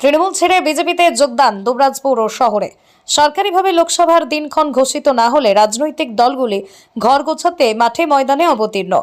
তৃণমূল ছেড়ে বিজেপিতে যোগদান দুবরাজপুর ও শহরে। সরকারিভাবে লোকসভার দিনক্ষণ ঘোষিত না হলে রাজনৈতিক দলগুলি ঘর গোছাতে মাঠে ময়দানে অবতীর্ণ।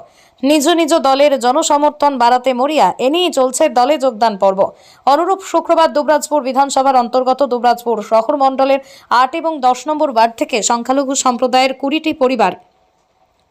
নিজ নিজ দলের জনসমর্থন বাড়াতে মরিয়া এ নিয়ে চলছে দলে যোগদান পর্ব। অনুরূপ শুক্রবার দুবরাজপুর বিধানসভার অন্তর্গত দুবরাজপুর শহর মণ্ডলের আট এবং দশ নম্বর ওয়ার্ড থেকে সংখ্যালঘু সম্প্রদায়ের কুড়িটি পরিবার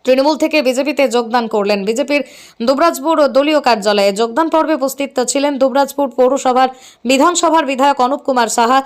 তৃণমূল থেকে বিজেপিতে যোগদান করলেন। বিজেপির দুবরাজপুর দলীয় কার্যালয়ে যোগদান পর্বে উপস্থিত ছিলেন দুবরাজপুর পৌরসভার বিধানসভার বিধায়ক অনুপ কুমার সাহা,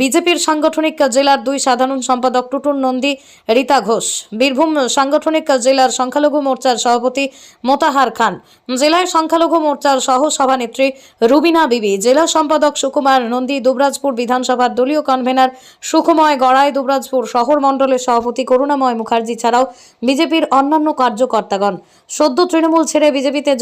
বিজেপির সাংগঠনিক জেলার দুই সাধারণ সম্পাদক টুটুন নন্দী, রীতা ঘোষ। বীরভূম সাংগঠনিক জেলার সংখ্যালঘু মোর্চার সভাপতি মোতাহার খান, জেলায় সংখ্যালঘু মোর্চার সহ সভানেত্রী রুবিনা বিবি, জেলা সম্পাদক সুকুমার নন্দী, দুবরাজপুর বিধানসভার দলীয় কনভেনার সুখময় গড়াই, দুবরাজপুর শহর মণ্ডলের সভাপতি করুণাময় মুখার্জি ছাড়াও বিজেপির অন্যান্য কার্যকর্তাগণ। সদ্য তৃণমূল ছেড়ে বিজেপিতে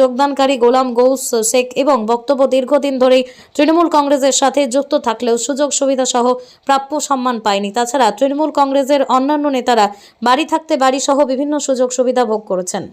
যোগদানকারী গোলাম গৌস শেখ এবং বক্তব্য দীর্ঘদিন ধরেই তৃণমূল কংগ্রেসের সাথে যুক্ত থাকলেও সুযোগ সুবিধা সহ প্রাপ্য সম্মান পায়নি। তাছাড়া তৃণমূল কংগ্রেসের অন্যান্য নেতারা বাড়ি থাকতে বাড়ি সহ বিভিন্ন সুযোগ সুবিধা ভোগ করেছেন।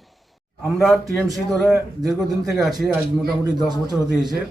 আমরা টিএমসি ধরে দীর্ঘদিন থেকে আছি, আজ মোটামুটি দশ বছর হতে এসে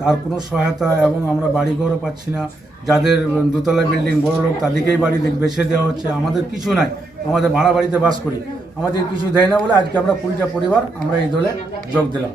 তার কোনো সহায়তা এবং আমরা বাড়িঘরও পাচ্ছি না। যাদের দোতলা বিল্ডিং বড় লোক তাদেরকেই বাড়ি বেছে দেওয়া হচ্ছে। আমাদের কিছু নাই। আমাদের ভাড়া বাড়িতে বাস করি। আমাদের কিছু দেয় না বলে আজকে আমরা কুড়িটা পরিবার আমরা এই দলে যোগ দিলাম।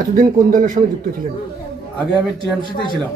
এতদিন কোন দলের সঙ্গে যুক্ত ছিলেন? আগে আমি টিএমসিতেই ছিলাম।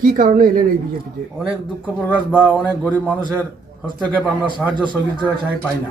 কি কারণে এলেন এই বিজেপিতে? অনেক দুঃখ প্রকাশ বা অনেক গরিব মানুষের হস্তক্ষেপ আমরা সাহায্য সহযোগিতা চাই পাই না।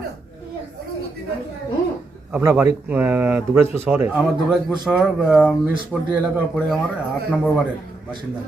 আপনার বাড়ি দুবরাজপুর শহরে? আমার দুবরাজপুর শহর মিউনিসিপালিটি এলাকা পড়ে আমার আট নম্বর ওয়ার্ডের বাসিন্দা।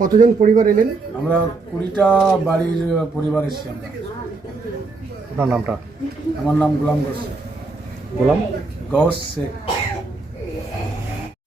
কতজন পরিবার এলেন? আমরা কুড়িটা বাড়ির পরিবার এসেছি আমরা। আপনার নামটা? আমার নাম গোলাম গোস গোলাম? গৌস শেখ।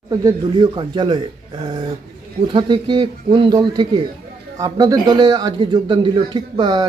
আপনাদের দলীয় কার্যালয়ে কোথা থেকে কোন দল থেকে আপনাদের দলে আজকে যোগদান দিল ঠিক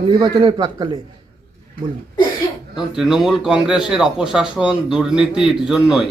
নির্বাচনের প্রাককালে? বলুন। তৃণমূল কংগ্রেসের অপশাসন দুর্নীতির জন্যই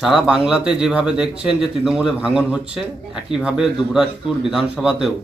সারা বাংলাতে যেভাবে দেখছেন যে তৃণমূলে ভাঙন হচ্ছে, একইভাবে দুবরাজপুর বিধানসভাতেও।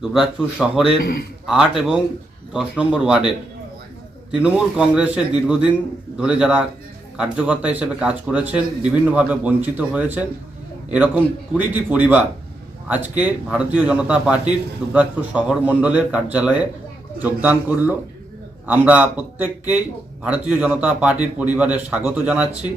দুবরাজপুর শহরের আট এবং দশ নম্বর ওয়ার্ডের। তৃণমূল কংগ্রেসের দীর্ঘদিন ধরে যারা কার্যকর্তা হিসেবে কাজ করেছেন, বিভিন্নভাবে বঞ্চিত হয়েছেন। এরকম কুড়িটি পরিবার আজকে ভারতীয় জনতা পার্টির দুবরাজপুর শহর মণ্ডলের কার্যালয়ে যোগদান করল। আমরা প্রত্যেককেই ভারতীয় জনতা পার্টির পরিবারের স্বাগত জানাচ্ছি।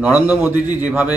নরেন্দ্র মোদীজি যেভাবে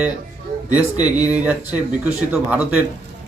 দেশকে এগিয়ে নিয়ে যাচ্ছে, বিকশিত ভারতের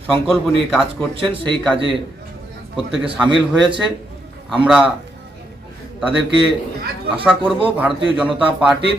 সংকল্প নিয়ে কাজ করছেন, সেই কাজে প্রত্যেকে সামিল হয়েছে। আমরা তাদেরকে আশা করব ভারতীয় জনতা পার্টির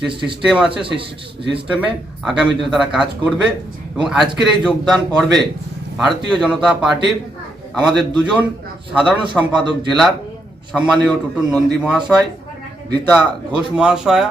যে সিস্টেম আছে, সেই সিস্টেমে আগামী দিনে তারা কাজ করবে এবং আজকের এই যোগদান পর্বে ভারতীয় জনতা পার্টির আমাদের দুজন সাধারণ সম্পাদক জেলার সম্মানীয় টুটুন নন্দী মহাশয় রীতা ঘোষ মহাশয়া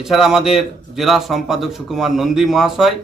এছাড়া আমাদের জেলা সম্পাদক সুকুমার নন্দী মহাশয়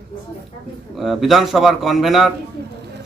বিধানসভার কনভেনার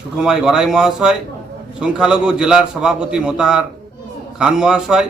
সুকুমাই গড়াই মহাশয়, সংখ্যালঘু জেলার সভাপতি মোতাহার খান মহাশয়,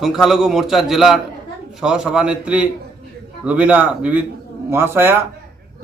সংখ্যালঘু মোর্চার জেলার সহসভানেত্রী রবিনা বিবি মহাশয়া,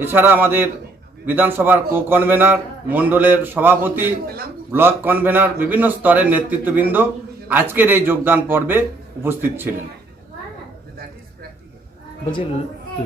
এছাড়া আমাদের বিধানসভার কো কনভেনার মণ্ডলের সভাপতি, ব্লক কনভেনার বিভিন্ন স্তরের নেতৃত্ববৃন্দ আজকের এই যোগদান পর্বে উপস্থিত ছিলেন। বলছি,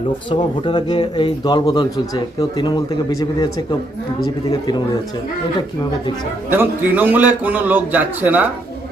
লোকসভা ভোটের আগে এই দল বদল চলছে। কেউ তৃণমূল থেকে বিজেপি যাচ্ছে, কেউ বিজেপি থেকে তৃণমূল যাচ্ছে। এটা কীভাবে দেখছেন? দেখুন, তৃণমূলে কোনো লোক যাচ্ছে না।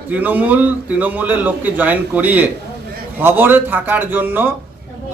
তৃণমূল, তৃণমূলের লোককে জয়েন করিয়ে খবরে থাকার জন্য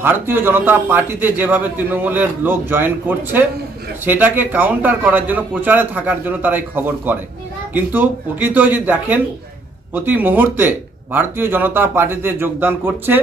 ভারতীয় জনতা পার্টিতে যেভাবে তৃণমূলের লোক জয়েন করছে, সেটাকে কাউন্টার করার জন্য, প্রচারে থাকার জন্য তারা এই খবর করে। কিন্তু প্রকৃত যদি দেখেন, প্রতি মুহূর্তে ভারতীয় জনতা পার্টিতে যোগদান করছে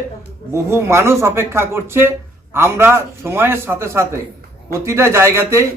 বহু মানুষ অপেক্ষা করছে। আমরা সময়ের সাথে সাথে প্রতিটা জায়গাতেই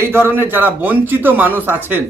এই ধরনের যারা বঞ্চিত মানুষ আছেন,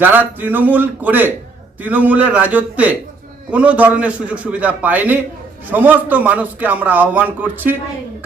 যারা তৃণমূল করে তৃণমূলের রাজত্বে কোনো ধরনের সুযোগ সুবিধা পায়নি, সমস্ত মানুষকে আমরা আহ্বান করছি।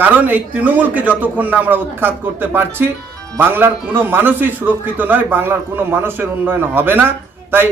কারণ এই তৃণমূলকে যতক্ষণ না আমরা উৎখাত করতে পারছি, বাংলার কোনো মানুষই সুরক্ষিত নয়, বাংলার কোনো মানুষের উন্নয়ন হবে না। তাই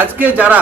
আজকে যারা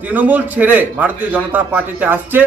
তৃণমূল ছেড়ে ভারতীয় জনতা পার্টিতে আসছে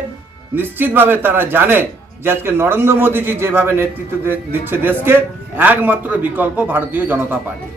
নিশ্চিতভাবে তারা জানে যে আজকে নরেন্দ্র মোদীজি যেভাবে নেতৃত্ব দিচ্ছে দেশকে, একমাত্র বিকল্প ভারতীয় জনতা পার্টি।